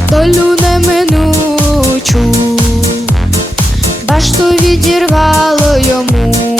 долю неминучу, башту відірвало йому,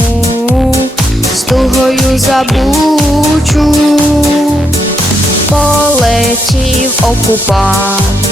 з тугою забучу, полетів окупант,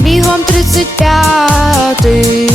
бігом тридцять п'ятим,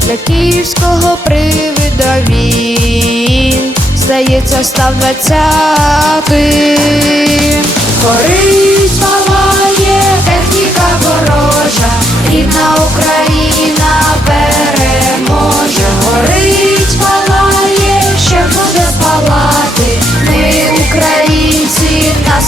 для київського привида він, здається, став двадцятим.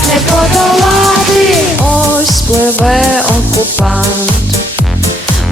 Не подолати. Ось пливе окупант,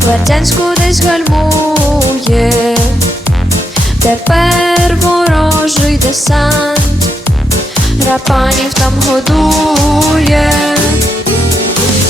Бердянську десь гальмує. Тепер ворожий десант. Рапанів там годує.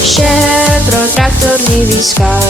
Ще про тракторні війська.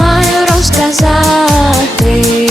Маю розказати,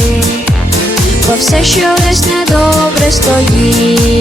бо все, що десь недобре стоїть,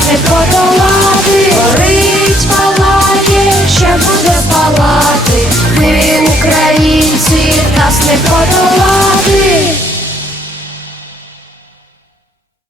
не подолати.